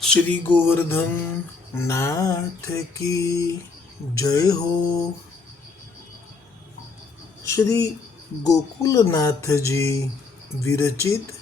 શ્રી ગોવર્ધન નાથ કી જય હો શ્રી ગોકુલનાથજી વિરચિત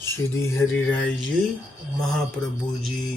શ્રી હરિરાયજી મહાપ્રભુજી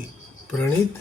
પ્રણીત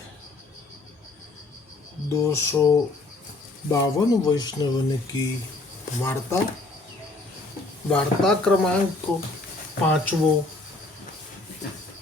दो सौ बावन वैष्णवन की वार्ता वार्ता क्रमांक पांचवो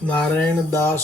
નારાયણ દાસ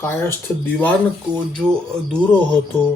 કાયસ્થ દિવાન કો જો અધૂરો હતો.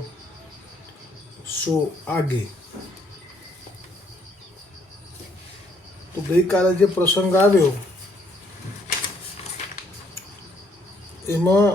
સો આગે. તો ગઈકાલે જે પ્રસંગ આવ્યો, એમાં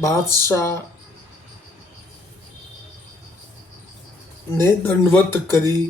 બાદશાહ ને દંડવત કરી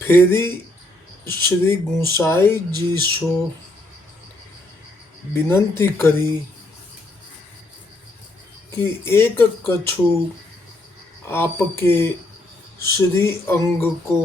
ફેરી શ્રી ગુંસાઈજી સો વિનંતી કરી कि एक कछु आपके श्री अंग को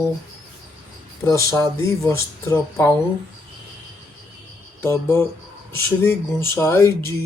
प्रसादी वस्त्र पाऊं तब श्री गुंसाई जी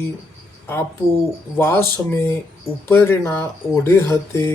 आपो वास में ઉપરના ઓઢે હતે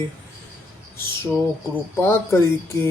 સો કૃપા કરી કે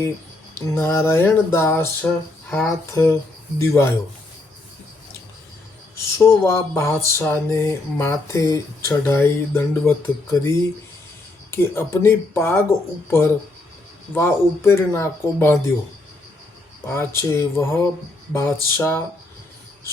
નારાયણ દાસ હાથ દિવાયો સોવા બાદશાહને માથે ચઢાઈ દંડવત કરી કે અપની પાગ ઉપર વા ઉપર નાકો બાંધ્યો. પાછે વહ બાદશાહ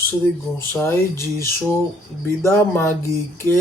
શ્રી ગોસાઈજી સો વિદા માગી કે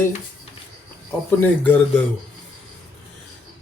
અપને ઘર ગયો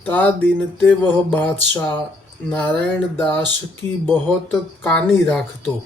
તા દિન તે વહ બાદશાહ નારાયણ દાસ કી બહોત કાની રાખતો.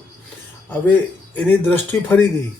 હવે એની દ્રષ્ટિ ફરી ગઈ.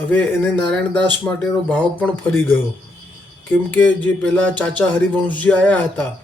હવે એને નારાયણદાસ માટેનો ભાવ પણ ફરી ગયો. કેમ કે જે પહેલાં ચાચા હરિવંશજી આવ્યા હતા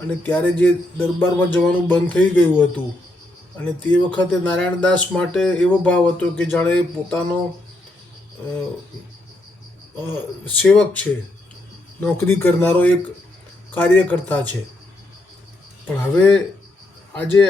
અને ત્યારે જે દરબારમાં જવાનું બંધ થઈ ગયું હતું અને તે વખતે નારાયણદાસ માટે એવો ભાવ હતો કે જાણે એ પોતાનો સેવક છે. નોકરી કરનારો એક કાર્યકર્તા છે. પણ હવે આજે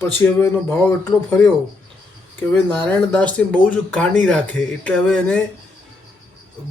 પછી હવે એનો ભાવ એટલો ફર્યો કે હવે નારાયણદાસની બહુ જ કાણી રાખે, એટલે હવે એને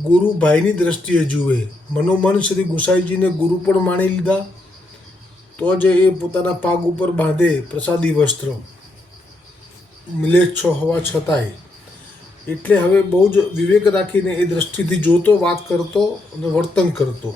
ગુરુભાઈની દ્રષ્ટિએ જુએ. મનોમન શ્રી ગુસાઈજીને ગુરુ પણ માણી લીધા. તો જ એ પોતાના પાગ ઉપર બાંધે પ્રસાદી વસ્ત્ર. મિલેચ્છો હોવા છતાંય. એટલે હવે બહુ જ વિવેક રાખીને એ દ્રષ્ટિથી જોતો, વાત કરતો અને વર્તન કરતો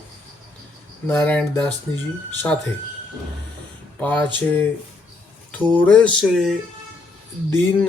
નારાયણ દાસનીજી સાથે. પાછે થોડે दिन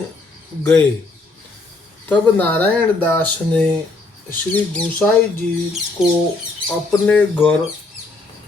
गए तब नारायण दास ने श्री गोसाई जी को अपने ઘર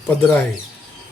પધરાય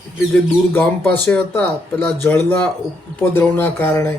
એટલે જે દૂર ગામ પાસે હતા પેલા જળના ઉપદ્રવના કારણે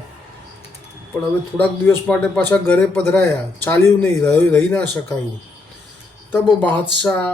પણ હવે થોડાક દિવસ માટે પાછા ઘરે પધરાયા ચાલ્યું નહીં રહી રહી ના શકાયું તબ બાદશાહ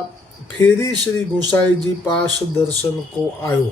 ફેરી શ્રી ગુસાઈજી પાસ દર્શન કો આયો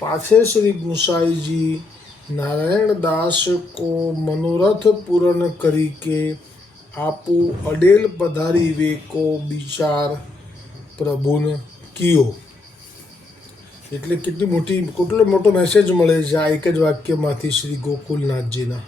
પાછે શ્રી ગુસાઈજી નારાયણ દાસ કો મનોરથ પૂરણ કરી કે આપું અડેલ પધારી વે કો વિચાર પ્રભુને કિયો. એટલે કેટલી મોટી, કેટલો મોટો મેસેજ મળે છે આ એક જ વાક્યમાંથી શ્રી ગોકુલનાથજીના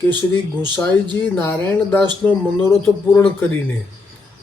કે શ્રી ગોસાઈજી નારાયણ દાસનો મનોરથ પૂર્ણ કરીને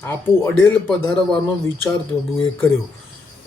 આપું અડેલ પધારવાનો વિચાર પ્રભુએ કર્યો.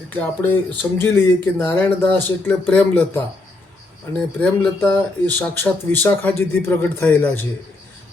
એટલે આપણે સમજી લઈએ કે નારાયણ દાસ એટલે પ્રેમલતા. અને પ્રેમલતા એ સાક્ષાત વિશાખાજીથી પ્રગટ થયેલા છે.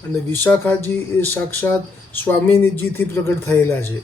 અને વિશાખાજી એ સાક્ષાત સ્વામિનીજીથી પ્રગટ થયેલા છે.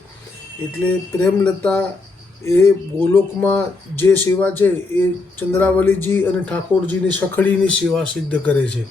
એટલે પ્રેમલતા એ ગોલોકમાં જે સેવા છે એ ચંદ્રાવલીજી અને ઠાકોરજીની સખડીની સેવા સિદ્ધ કરે છે.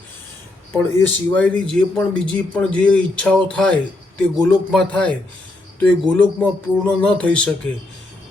પણ એ સિવાયની જે પણ બીજી પણ જે ઈચ્છાઓ થાય તે ગોલોકમાં થાય, તો એ ગોલોકમાં પૂર્ણ ન થઈ શકે.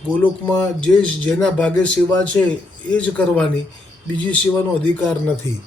ગોલોકમાં જે જેના ભાગે સેવા છે એ જ કરવાની. બીજી સેવાનો અધિકાર નથી.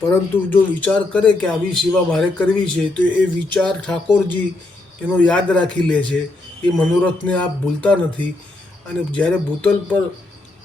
પરંતુ જો વિચાર કરે કે આવી સેવા મારે કરવી છે, તો એ વિચાર ઠાકોરજી એનો યાદ રાખી લે છે. એ મનોરથને આપ ભૂલતા નથી. અને જ્યારે ભૂતલ પર,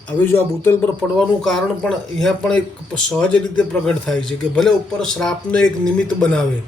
હવે જો આ ભૂતલ પર પડવાનું કારણ પણ અહીંયા પણ એક સહજ રીતે પ્રગટ થાય છે કે ભલે ઉપર શ્રાપને એક નિમિત્ત બનાવે,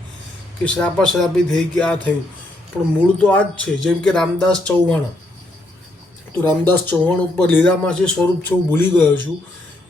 કે શ્રાપાશ્રાપી થઈ કે આ થયું. પણ મૂળ તો આ જ છે, જેમ કે રામદાસ ચૌહાણ. તો રામદાસ ચૌહાણ ઉપર લીલામાં જે સ્વરૂપ છે, હું ભૂલી ગયો છું.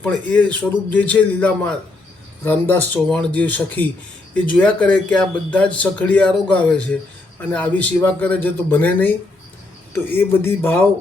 પણ એ સ્વરૂપ જે છે લીલામાં રામદાસ ચૌહાણ જે સખી, એ જોયા કરે કે આ બધા જ સખડિયારો આવે છે અને આવી સેવા કરે છે તો બને નહીં. તો એ બધી ભાવ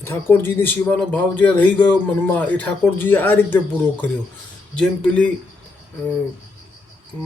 ઠાકોરજીની સેવાનો ભાવ જે રહી ગયો મનમાં, એ ઠાકોરજીએ આ રીતે પૂરો કર્યો. જેમ પેલી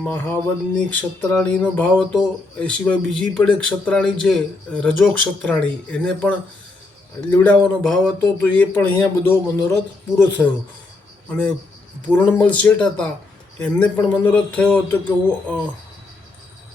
મહાવદની ક્ષત્રાણીનો ભાવ હતો, એ સિવાય બીજી પણ એક ક્ષત્રાણી છે રજો ક્ષત્રાણી. એને પણ લીવડાવવાનો ભાવ હતો તો એ પણ અહીંયા બધો મનોરથ પૂરો થયો. અને પૂર્ણમલ શેઠ હતા, એમને પણ મનોરથ થયો હતો કે હું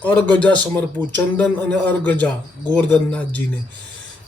અર્ગજા સમર્પું, ચંદન અને અર્ગજા ગોવર્ધનનાથજીને.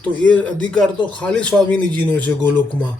તો એ અધિકાર તો ખાલી સ્વામિનીજીનો છે ગોલોકમાં.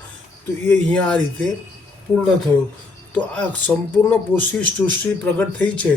તો એ અહીંયા આ રીતે પૂર્ણ થયો. તો આ સંપૂર્ણ પોષી સૃષ્ટિ પ્રગટ થઈ છે.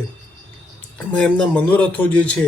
એમાં એમના મનોરથો જે છે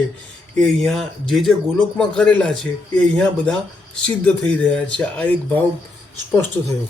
એ અહીંયા જે જે ગોલોકમાં કરેલા છે એ અહીંયા બધા સિદ્ધ થઈ રહ્યા છે આ એક ભાવ સ્પષ્ટ થયો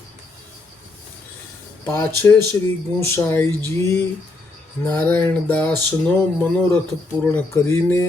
પાછે શ્રી ગુસાઈજી નારાયણદાસનો મનોરથ પૂર્ણ કરીને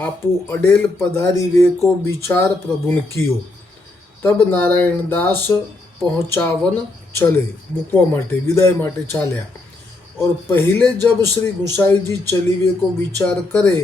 આપું અડેલ પધારી વેકો વિચાર પ્રભુન કિયો તબ નારાયણદાસ પહોંચાવન ચલે મૂકવા માટે વિદાય માટે ચાલ્યા और पहले जब श्री गुसाई जी चली वे को विचार करे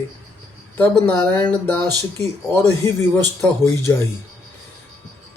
तब नारायण दास की और ही व्यवस्था हो जाई।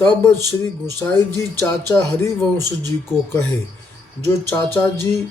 तब श्री गुसाई जी चाचा हरिवंश जी को कहे, जो चाचा जी,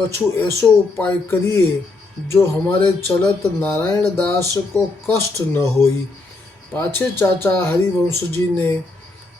कछु ऐसो उपाय करिए, जो हमारे चलत नारायण दास को कष्ट न होई। पाछे चाचा हरिवंश जी ने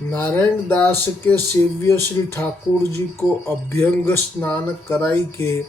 नारायण दास के सेव्य श्री ठाकुर जी को अभ्यंग स्नान कराई के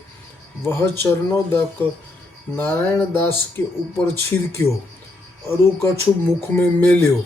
वह चरणोदक नारायण दास के ऊपर छिड़क्यो अरु कछु मुख में मेल्यो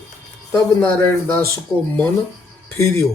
तब नारायण दास को मन फिर्यो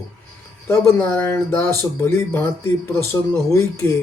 तब नारायण दास भली भांति प्रसन्न हुई के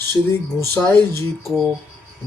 श्री गुसाई जी को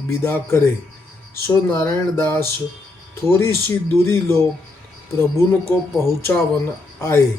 विदा करे सो नारायण दास थोड़ी सी दूरी लो પ્રભુને કો પહોંચાવન આએ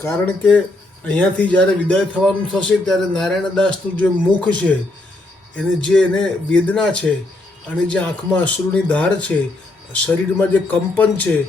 કારણ કે અહીંયાથી જ્યારે વિદાય થવાનું થશે ત્યારે નારાયણદાસનું જે મુખ છે એને જે એને વેદના છે અને જે આંખમાં અશ્રુની ધાર છે, શરીરમાં જે કંપન છે,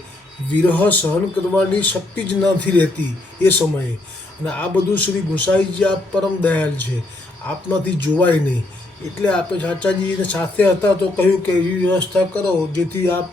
વિરહ સહન કરવાની શક્તિ જ નથી રહેતી એ સમયે. અને આ બધું શ્રી ગુસાઈજી આપ પરમ દયાલ છે. આપમાંથી જોવાય નહીં. એટલે આપે ચાચાજીને સાથે હતા તો કહ્યું કે એવી વ્યવસ્થા કરો, જેથી આપ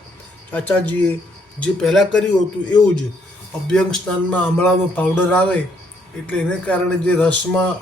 ચાચાજીએ જે પહેલાં કર્યું હતું એવું જ અભ્યંગ સ્નાનમાં આમળાનો પાવડર આવે. એટલે એને કારણે જે રસમાં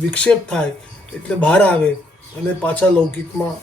વિક્ષેપ થાય એટલે બહાર આવે અને પાછા લૌકિકમાં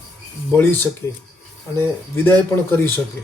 બળી શકે અને વિદાય પણ કરી શકે.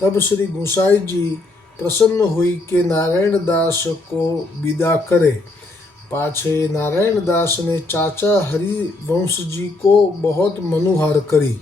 તબ શ્રી ગોસાઈજી પ્રસન્ન હોય કે નારાયણદાસ કો વિદા કરે. પાછે નારાયણદાસને ચાચા હરિવંશજી કો બહુ મનોહાર કરી.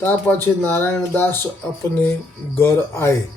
તા પાછે નારાયણદાસ અપને ઘર આય.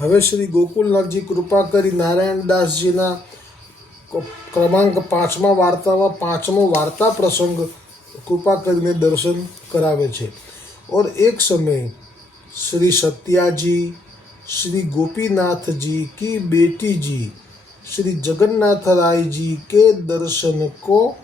હવે શ્રી ગોકુલનાથજી કૃપા કરી નારાયણદાસજીના ક્રમાંક પાંચમા વાર્તામાં પાંચમો વાર્તા પ્રસંગ કૃપા કરીને દર્શન કરાવે છે. ઓર એક સમયે શ્રી સત્યાજી, શ્રી ગોપીનાથજી કી બેટીજી, શ્રી જગન્નાથરાયજી કે દર્શન કો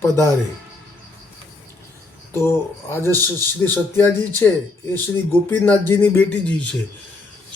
પધારે. તો આજે શ્રી સત્યાજી છે, એ શ્રી ગોપીનાથજીની બેટીજી છે.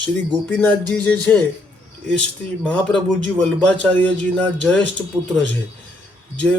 શ્રી ગોપીનાથજી જે છે એ શ્રી મહાપ્રભુજી વલ્ભાચાર્યજીના જ્યેષ્ઠ પુત્ર છે, જે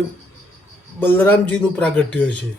બલરામજીનું પ્રાગટ્ય છે.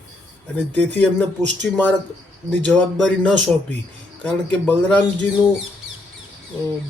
અને તેથી એમને પુષ્ટિ માર્ગની જવાબદારી ન સોંપી, કારણ કે બલરામજીનું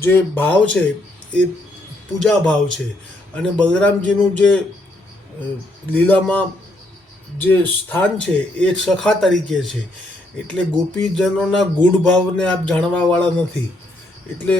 જે ભાવ છે એ પૂજા ભાવ છે. અને બલરામજીનું જે લીલામાં જે સ્થાન છે એ સખા તરીકે છે. એટલે ગોપીજનોના ગૂઢ ભાવને આપ જાણવાવાળા નથી. એટલે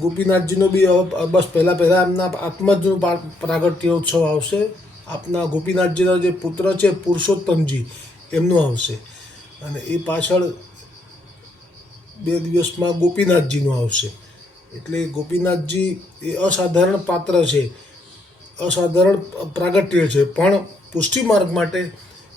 ગોપીનાથજીનો બી બસ પહેલાં પહેલાં એમના આત્મજનું પ્રાગટ્યોત્સવ આવશે. આપના ગોપીનાથજીના જે પુત્ર છે પુરુષોત્તમજી, એમનું આવશે. અને એ પાછળ બે દિવસમાં ગોપીનાથજીનું આવશે. એટલે ગોપીનાથજી એ અસાધારણ પાત્ર છે. અસાધારણ પ્રાગટ્ય છે. પણ પુષ્ટિ માર્ગ માટે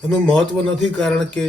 એનું મહત્ત્વ નથી કારણ કે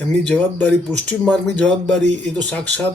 એમની જવાબદારી, પુષ્ટિ માર્ગની જવાબદારી એ તો સાક્ષાત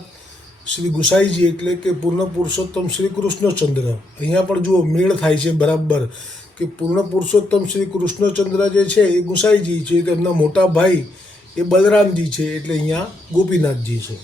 શ્રી ગુસાઈજી એટલે કે પૂર્ણ પુરુષોત્તમ શ્રી કૃષ્ણચંદ્ર અહીંયા પણ જુઓ મેળ થાય છે બરાબર કે પૂર્ણ પુરુષોત્તમ શ્રી કૃષ્ણચંદ્ર જે છે એ ગુસાઈજી છે તો એમના મોટા ભાઈ એ બલરામજી છે એટલે અહીંયા ગોપીનાથજી છે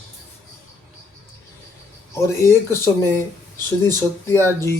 और एक समय श्री सत्या जी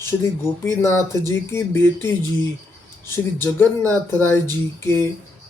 श्री गोपीनाथ जी की बेटी जी श्री जगन्नाथ राय जी के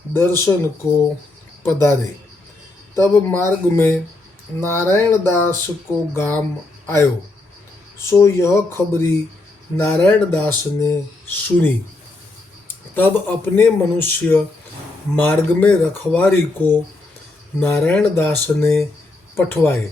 दर्शन को पधारे तब मार्ग में नारायण दास को गाम आयो सो यह खबरी नारायण दास ने सुनी तब अपने मनुष्य मार्ग में रखवारी को नारायण दास ने पठवाए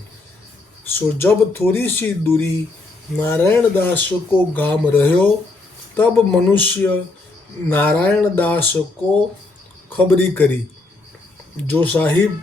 सो जब थोड़ी सी दूरी नारायण दास को गाम रहो तब मनुष्य नारायण दास को खबरी करी जो साहिब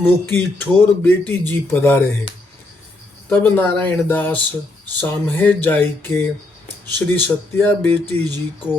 મૂકી ઠોર બેટીજી પધારે હે. તબ નારાયણ દાસ સામે જાય કે શ્રી સત્યા બેટીજી કો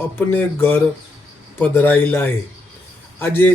અપને ઘર પધરાઈ લાએ આજે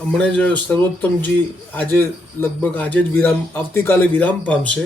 હમણાં જ સર્વોત્તમજી આજે લગભગ આજે જ વિરામ, આવતીકાલે વિરામ પામશે.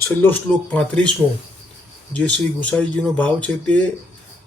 છેલ્લો શ્લોક પાંત્રીસમો, જે શ્રી ગુસાઈજીનો ભાવ છે તે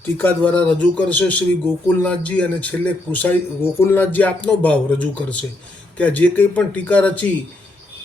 ટીકા દ્વારા રજૂ કરશે શ્રી ગોકુલનાથજી અને છેલ્લે ગુસાઈ ગોકુલનાથજી આપનો ભાવ રજૂ કરશે. કે જે કંઈ પણ ટીકા રચી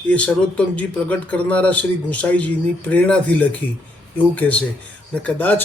એ સર્વોત્તમજી પ્રગટ કરનારા શ્રી ગુસાઈજીની પ્રેરણાથી લખી એવું કહેશે. અને કદાચ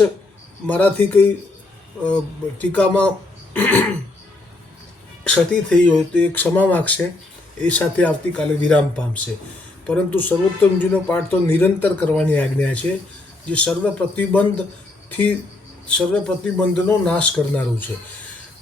મારાથી કંઈ ટીકામાં ક્ષતિ થઈ હોય તો એ ક્ષમા માગશે, એ સાથે આવતીકાલે વિરામ પામશે. પરંતુ સર્વોત્તમજીનો પાઠ તો નિરંતર કરવાની આજ્ઞા છે, જે સર્વ પ્રતિબંધથી સર્વ પ્રતિબંધનો નાશ કરનારું છે.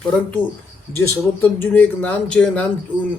પરંતુ જે સર્વોત્તમજીનું એક નામ છે, એ નામ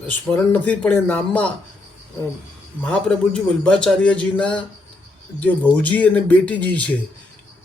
સ્મરણ નથી, પણ એ નામમાં મહાપ્રભુજી વલ્ભાચાર્યજીના જે ભૌજી અને બેટીજી છે,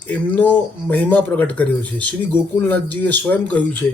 એમનો મહિમા પ્રગટ કર્યો છે. શ્રી ગોકુલનાથજીએ સ્વયં કહ્યું છે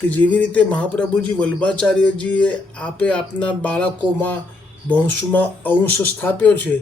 કે જેવી રીતે મહાપ્રભુજી વલ્ભાચાર્યજીએ આપે આપના બાળકોમાં વંશમાં અંશ સ્થાપ્યો છે,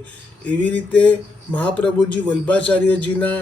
એવી રીતે મહાપ્રભુજી વલ્ભાચાર્યજીના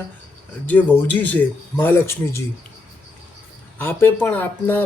જે વૌજી છે મહાલક્ષ્મીજી આપે પણ આપના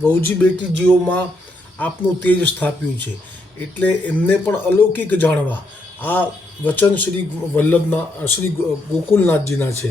વૌજી બેટીજીઓમાં આપનું તેજ સ્થાપ્યું છે એટલે એમને પણ અલૌકિક જાણવા આ વચન શ્રી વલ્લભના શ્રી ગોકુલનાથજીના છે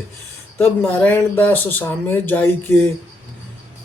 તબ નારાયણદાસ સામે જાય કે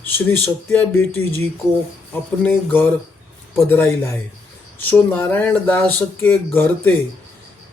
श्री सत्या बेटी जी को अपने घर पधराई लाए सो नारायण दास के घर ते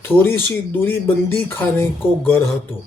થોડી સી દૂરી બંદી ખાને કો ઘર હતો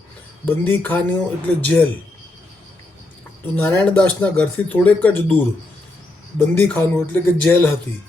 બંદીખાનીઓ એટલે જેલ. તો નારાયણ દાસના ઘરથી થોડેક જ દૂર બંદીખાનું એટલે કે જેલ હતી.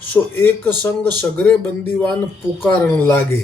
સો એક સંગ સગરે બંદીવાન પુકારણ લાગે.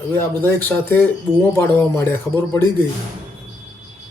હવે આ બધા એક સાથે બૂમો પાડવા માંડ્યા. ખબર પડી ગઈ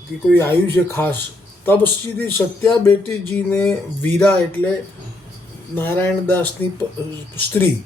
કે કોઈ આવ્યું છે ખાસ. તબ સીધી સત્યા બેટીજીને વીરા એટલે નારાયણદાસની સ્ત્રી.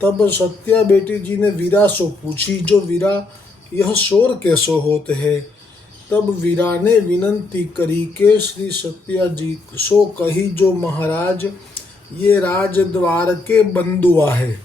તબ સત્યા બેટીજીને વીરા સો પૂછી, જો વીરા यह शोर कैसो होते है? तब वीराने विनंती करी के श्री सत्या जी, सो कही जो महाराज, ये राज द्वार के है।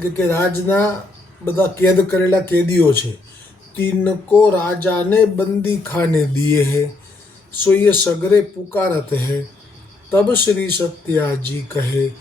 लेकिन राजना बदा कैद करेला कैदियों से तीन को राजा ने बंदी खाने दिए है। सो ये सगरे पुकारत है। तब श्री सत्या जी कहे,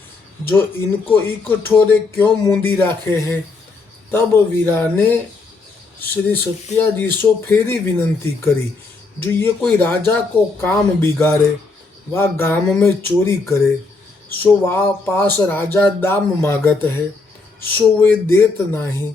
जो इनको इकठोरे क्यों मूंदी राखे है? तब वीरा ने श्री सत्या जी सो फेरी विनंती करी जो ये कोई राजा को काम बिगाड़े वा गाम में चोरी करे सो वा पास राजा दाम मागत है सो वे देत नहीं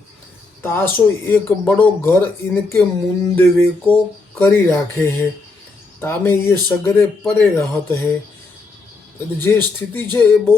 तासो एक बड़ो घर इनके मुंदवे को करी राखे है तामे ये सगरे परे रहत है એટલે જે સ્થિતિ છે એ બહુ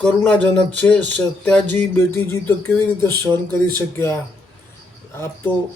કરુણાજનક છે. સત્યાજી બેટીજી તો કેવી રીતે સહન કરી શક્યા? આપ તો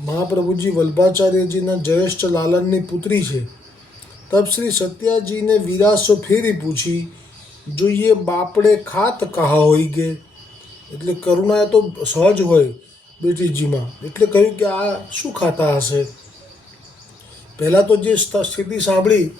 મહાપ્રભુજી વલ્ભાચાર્યજીના જયેષ્ઠ લાલનની પુત્રી છે. તબ શ્રી સત્યાજીને વિરાસો ફેરી પૂછી, જોઈએ બાપડે ખાત કહા હોય કે? એટલે કરુણા તો સહજ હોય બેટીજીમાં. એટલે કહ્યું કે, આ શું ખાતા હશે? પહેલાં તો જે સ્થિતિ સાંભળી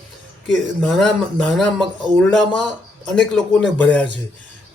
કે નાના નાના ઓરડામાં અનેક લોકોને ભર્યા છે.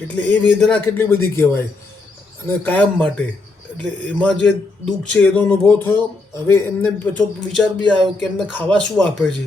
એટલે એ વેદના કેટલી બધી કહેવાય અને કાયમ માટે. એટલે એમાં જે દુઃખ છે એનો અનુભવ થયો. હવે એમને પાછો વિચાર બી આવ્યો કે એમને ખાવા શું આપે છે.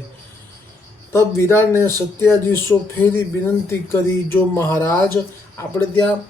તબ વિરાટને સત્યાધીશો ફેરી વિનંતી કરી, જો મહારાજ, આપણે ત્યાં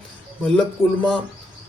વલ્લભકુલમાં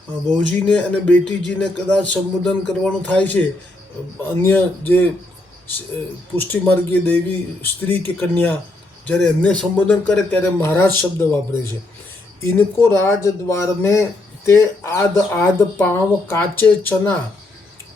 કુલમાં વહુજીને અને બેટીજીને કદાચ સંબોધન કરવાનું થાય છે. અન્ય જે પુષ્ટિમાર્ગીય દેવી સ્ત્રી કે કન્યા જ્યારે એમને સંબોધન કરે ત્યારે મહારાજ શબ્દ વાપરે છે. ઇનકો રાજ મેં તે આદ આદ પાંવ કાચે ચના,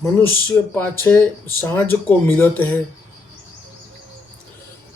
મનુષ્ય પાછે સાંજ કો મિલત હે.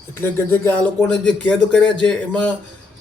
એટલે કે છે કે આ લોકોને જે કેદ કર્યા છે, એમાં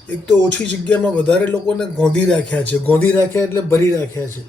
એક તો ઓછી જગ્યામાં વધારે લોકોને ગોંધી રાખ્યા છે. ગોંધી રાખ્યા એટલે ભરી રાખ્યા છે.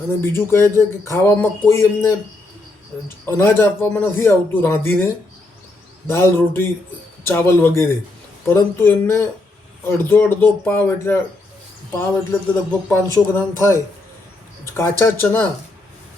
અને બીજું કહે છે કે ખાવામાં કોઈ એમને અનાજ આપવામાં નથી આવતું રાંધીને. દાળ રોટી ચાવલ વગેરે પરંતુ એમને અડધો અડધો પાવ એટલે પાવ એટલે તો લગભગ પાંચસો ગ્રામ થાય કાચા ચના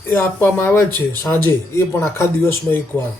એ આપવામાં આવે છે સાંજે એ પણ આખા દિવસમાં એકવાર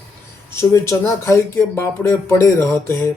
શું વે ચના ખાઈ કે બાપડે પડે રહત હે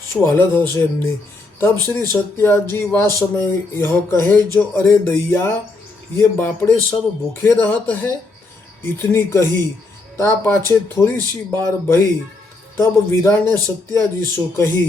શું હાલત હશે એમની તબ શ્રી સત્યાજી વા સમય यह કહે જો અરે દૈયા ये बापड़े सब भूखे रहत है इतनी कही ता पाछे थोड़ी सी बार भई तब वीरा ने सत्याजी सो कही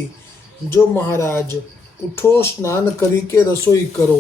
जो महाराज उठो स्नान करी के रसोई करो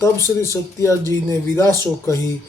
तब श्री सत्याजी ने वीरा सो कही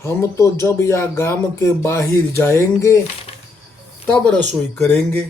हम तो जब या गांव के बाहर जाएंगे तब रसोई करेंगे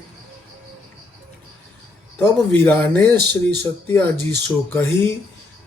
तब वीरा ने श्री सत्याजी सो कही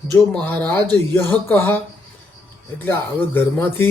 जो महाराज यह कहा એટલે હવે ઘરમાંથી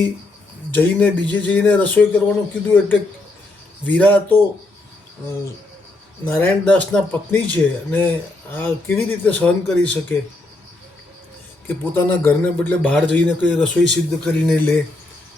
જઈને બીજે જઈને રસોઈ કરવાનું કીધું એટલે વીરા તો નારાયણ દાસના પત્ની છે અને આ કેવી રીતે સહન કરી શકે? કે પોતાના ઘરને બદલે બહાર જઈને કંઈ રસોઈ સિદ્ધ કરીને લે?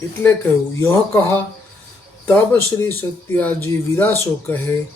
એટલે કહ્યું, યહ કહા, તબ શ્રી સત્યાજી વિરાસો કહે,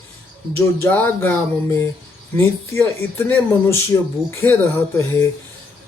જો જા ગામ મેં નિત્ય ઇતને મનુષ્ય ભૂખે રહત હે,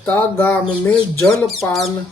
તા ગામ મેં જલ પાન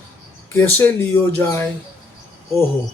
કેસે લિયો જાય? ઓહો,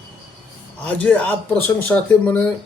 આજે આ પ્રસંગ સાથે મને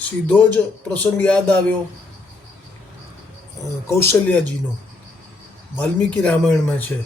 સીધો જ પ્રસંગ યાદ આવ્યો કૌશલ્યાજીનો. વાલ્મીકી રામાયણમાં છે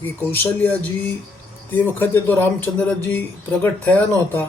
કે કૌશલ્યાજી તે વખતે તો રામચંદ્રજી પ્રગટ થયા નહોતા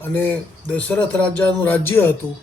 અને દશરથ રાજાનું રાજ્ય હતું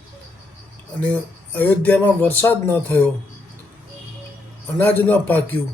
અને અયોધ્યામાં વરસાદ ન થયો, અનાજ ન પાક્યું,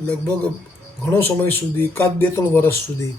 લગભગ ઘણો સમય સુધી, એકાદ બે ત્રણ વર્ષ સુધી.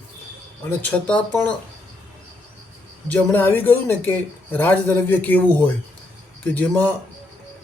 અને છતાં પણ જે હમણાં આવી ગયું ને કે રાજદ્રવ્ય કેવું હોય, કે જેમાં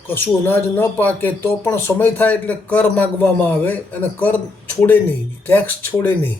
કશું અનાજ ન પાકે તો પણ સમય થાય એટલે કર માગવામાં આવે અને કર છોડે નહીં ટેક્સ છોડે નહીં.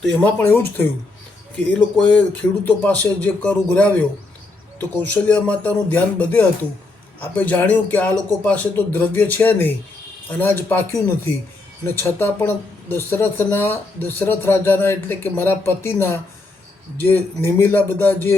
તો એમાં પણ એવું જ થયું કે એ લોકોએ ખેડૂતો પાસે જે કર ઉઘરાવ્યો, તો કૌશલ્ય માતાનું ધ્યાન બધે હતું. આપણે જાણ્યું કે આ લોકો પાસે તો દ્રવ્ય છે નહીં, અનાજ પાક્યું નથી. અને છતાં પણ દશરથના, દશરથ રાજાના એટલે કે મારા પતિના જે નિમેલા બધા જે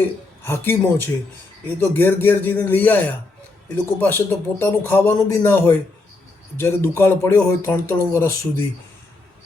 હકીમો છે, એ તો ઘેર ઘેર જઈને લઈ આવ્યા એ લોકો પાસે તો પોતાનું ખાવાનું બી ના હોય. જ્યારે દુકાળ પડ્યો હોય ત્રણ ત્રણ વર્ષ સુધી,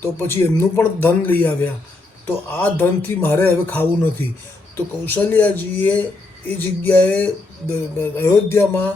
તો પછી એમનું પણ ધન લઈ આવ્યા. તો આ ધનથી મારે હવે ખાવું નથી. તો કૌશલ્યાજીએ એ જગ્યાએ અયોધ્યામાં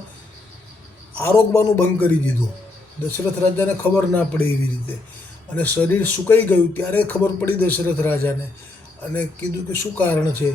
આરોગવાનું બંધ કરી દીધું. દશરથ રાજાને ખબર ના પડે એવી રીતે. અને શરીર સુકાઈ ગયું, ત્યારે ખબર પડી દશરથ રાજાને. અને કીધું કે શું કારણ છે?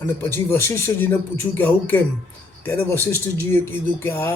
અને પછી વશિષ્ઠજીને પૂછ્યું કે આવું કેમ? ત્યારે વશિષ્ઠજીએ કીધું કે આ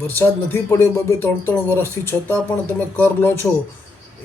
વરસાદ નથી પડ્યો બબે ત્રણ ત્રણ વર્ષથી છતાં પણ તમે કર લો છો.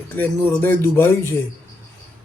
એટલે એમનું હૃદય દુભાયું છે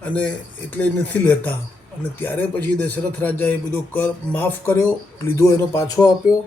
અને એટલે નથી લેતા. અને ત્યારે પછી દશરથ રાજાએ બધો કર માફ કર્યો, લીધો એનો પાછો આપ્યો.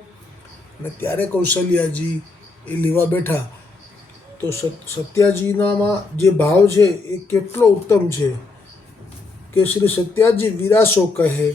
અને ત્યારે કૌશલ્યાજી એ લેવા બેઠા. તો સત્યાજીનામાં જે ભાવ છે એ કેટલો ઉત્તમ છે? कि श्री सत्याजी विरासो कहे,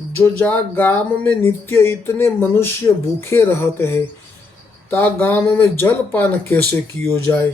जो जा गाम में नित्य इतने मनुष्य भूखे रहते हैं, ता गाम में जल पान कैसे कियो जाए?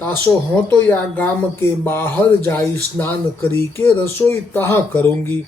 तासो हो तो या गाम के बाहर जाई स्नान करी के रसोई तहाँ करूँगी।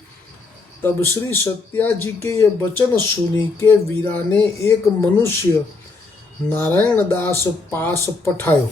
तब श्री सत्या जी के ये वचन सुनी के वीरा ने एक मनुष्य नारायण दास पास पठायो।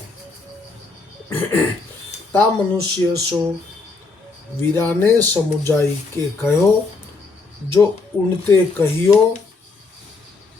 ता मनुष्य सो वीराने समुझाई के कहो, जो उनते कहियो,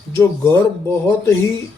जो घर बहुत ही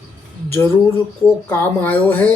ज़रूर को काम आयो है,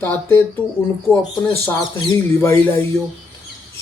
ताते तू उनको अपने साथ ही लिवाई लाइयो।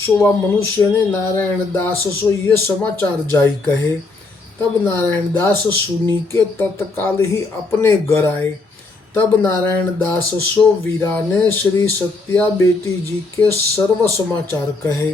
सो वह मनुष्य ने नारायण दास सो ये समाचार जाई कहे। तब नारायण दास सुनी के तत्काल ही अपने घर आए। तब नारायण दास सो वीरा ने श्री सत्या बेटी जी के सर्व समाचार कहे।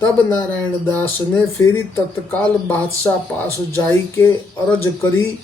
तब नारायण दास ने फिर तत्काल बादशाह पास जाई के अर्ज़ करी,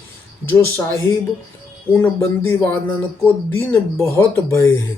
जो साहिब, उन बंदीवानन को दिन बहुत भय है।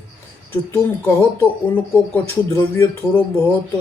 जो तुम कहो तो उनको कछु द्रव्य थोड़ो बहुत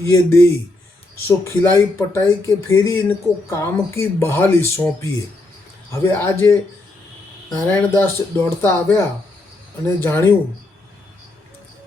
ये दे सो खिलाई पटाई के फेरी इनको काम की बहाली सौंपिए हमें आज નારાયણદાસ દોડતા આવ્યા અને જાણ્યું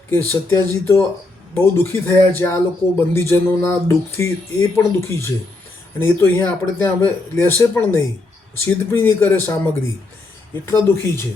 કે સત્યાજી તો બહુ દુઃખી થયા છે. આ લોકો બંદીજનોના દુઃખથી એ પણ દુઃખી છે. અને એ તો અહીંયા આપણે ત્યાં હવે લેશે પણ નહીં. સિદ્ધ બી નહીં કરે સામગ્રી. એટલા દુઃખી છે.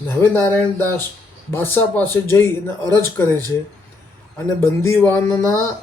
અને હવે નારાયણદાસ બાદશાહ પાસે જઈ અને અરજ કરે છે અને બંદીવાનના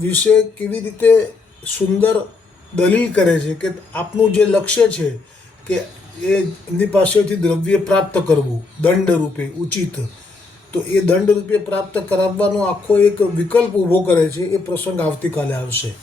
વિશે કેવી રીતે સુંદર દલીલ કરે છે કે આપનું જે લક્ષ્ય છે કે એ એમની પાસેથી દ્રવ્ય પ્રાપ્ત કરવું, દંડ રૂપે, ઉચિત. તો એ દંડ રૂપે પ્રાપ્ત કરાવવાનો આખો એક વિકલ્પ ઊભો કરે છે, એ પ્રસંગ આવતીકાલે આવશે.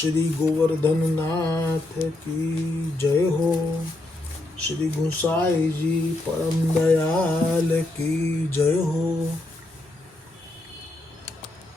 શ્રી ગોવર્ધનનાથ કી જય હો. શ્રી ગુસાઈજી પરમ દયાલ કી જય હો.